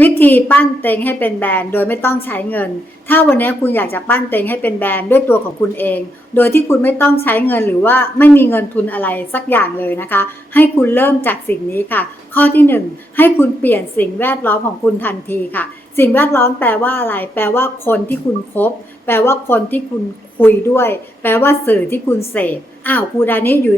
วิธีปั้นเต็งให้เป็นแบรนด์โดยไม่ต้องใช้เงิน ถ้าวันนี้คุณอยากจะปั้นเต็งให้เป็นแบรนด์ด้วยตัวของคุณเอง โดยที่คุณไม่ต้องใช้เงินหรือว่าไม่มีเงินทุนอะไรสักอย่างเลยนะคะ ให้คุณเริ่มจากสิ่งนี้ค่ะ ข้อที่หนึ่งให้คุณเปลี่ยนสิ่งแวดล้อมของคุณทันทีค่ะ สิ่งแวดล้อมแปลว่าอะไร แปลว่าคนที่คุณคบ แปลว่าคนที่คุณคุยด้วย แปลว่าสื่อที่คุณเสพ อ้าวครูดานี้อยู่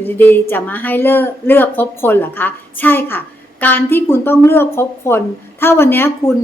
ดีๆ จะมาให้เลือกเลือกคบคนเหรอคะ ใช่ค่ะ การที่คุณต้องเลือกคบคน ถ้าวันนี้คุณ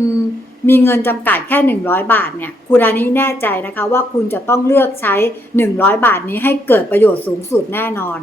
มีเงินจำกัดแค่ 100 บาทเนี่ยครูดานี้แน่ใจนะคะว่าคุณจะต้องเลือกใช้ 100 บาทนี้ให้เกิดประโยชน์สูงสุดแน่นอน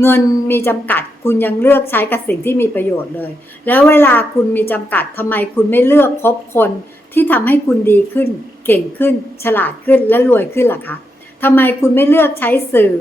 เงินมีจำกัดคุณยังเลือกใช้กับสิ่งที่มีประโยชน์เลย แล้วเวลาคุณมีจำกัดทำไมคุณไม่เลือกคบคนที่ทำให้คุณดีขึ้น เก่งขึ้น ฉลาดขึ้นและรวยขึ้นล่ะคะทำไมคุณไม่เลือกใช้สื่อ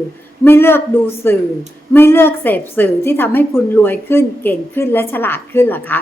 ไม่เลือกดูสื่อ ไม่เลือกเสพสื่อที่ทำให้คุณรวยขึ้นเก่งขึ้นและฉลาดขึ้นล่ะคะ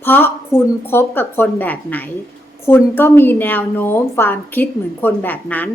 เพราะคุณคบกับคนแบบไหน คุณก็มีแนวโน้มความคิดเหมือนคนแบบนั้น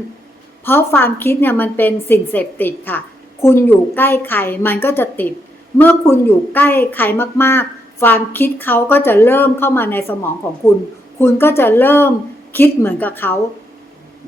เพราะความคิดเนี่ยมันเป็นสิ่งเสพติดค่ะ คุณอยู่ใกล้ใครมันก็จะติด เมื่อคุณอยู่ใกล้ใครมากๆ ความคิดเขาก็จะเริ่มเข้ามาในสมองของคุณ คุณก็จะเริ่มคิดเหมือนกับเขา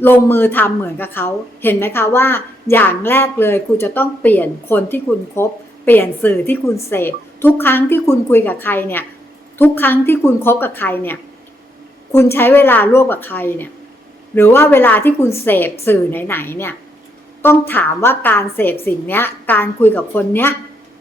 ลงมือทำเหมือนกับเขา เห็นไหมคะว่า อย่างแรกเลยคุณจะต้องเปลี่ยนคนที่คุณคบ เปลี่ยนสื่อที่คุณเสพทุกครั้งที่คุณคุยกับใครเนี่ย ทุกครั้งที่คุณคบกับใครเนี่ย คุณใช้เวลาร่วมกับใครเนี่ย หรือว่าเวลาที่คุณเสพสื่อไหนๆเนี่ย ต้องถามว่าการเสพสิ่งเนี้ย การคุยกับคนเนี้ย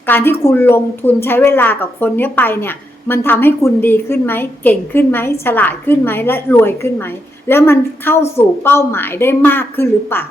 การที่คุณลงทุนใช้เวลากับคนเนี้ยไปเนี่ย มันทำให้คุณดีขึ้นไหม เก่งขึ้นไหม ฉลาดขึ้นไหม และรวยขึ้นไหม แล้วมันเข้าสู่เป้าหมายได้มากขึ้นหรือเปล่า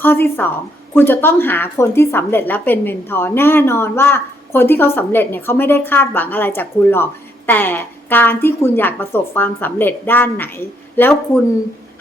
ข้อที่สองคุณจะต้องหาคนที่สำเร็จและเป็นเมนทอร์แน่นอนว่า คนที่เขาสำเร็จเนี่ยเขาไม่ได้คาดหวังอะไรจากคุณหรอก แต่การที่คุณอยากประสบความสำเร็จด้านไหน แล้วคุณ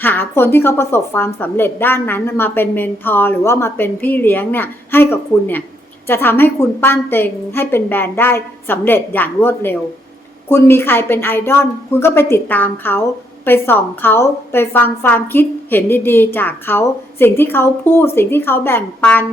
หาคนที่เขาประสบความสำเร็จด้านนั้นมาเป็นเมนทอร์หรือว่ามาเป็นพี่เลี้ยงเนี่ยให้กับคุณเนี่ยจะทำให้คุณปั้นเต็งให้เป็นแบรนด์ได้สำเร็จอย่างรวดเร็ว คุณมีใครเป็นไอดอลคุณก็ไปติดตามเขา ไปส่องเขาไปฟังความคิดเห็นดีๆ จากเขา สิ่งที่เขาพูด สิ่งที่เขาแบ่งปัน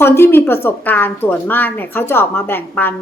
คนที่มีประสบการณ์ส่วนมากเนี่ยเขาจะออกมาแบ่งปัน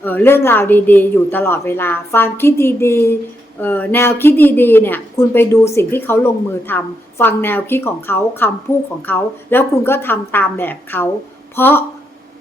เเรื่องราวดีๆ อยู่ตลอดเวลา ความคิดดีๆแนวคิดดีๆ เนี่ย คุณไปดูสิ่งที่เขาลงมือทำฟังแนวคิดของเขาคำพูดของเขา แล้วคุณก็ทำตามแบบเขา เพราะ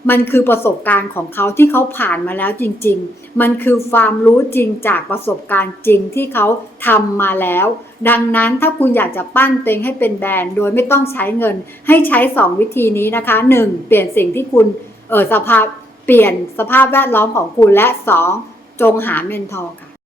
มันคือประสบการณ์ของเขาที่เขาผ่านมาแล้วจริง ๆ มันคือความรู้จริงจากประสบการณ์จริงที่เขาทำมาแล้ว ดังนั้นถ้าคุณอยากจะปั้นเต็งให้เป็นแบรนด์โดยไม่ต้องใช้เงิน ให้ใช้ 2 วิธีนี้นะคะ 1. เปลี่ยนสิ่งที่คุณเออสภาพเปลี่ยนสภาพแวดล้อมของคุณและ 2. จงหาเมนทอร์ค่ะ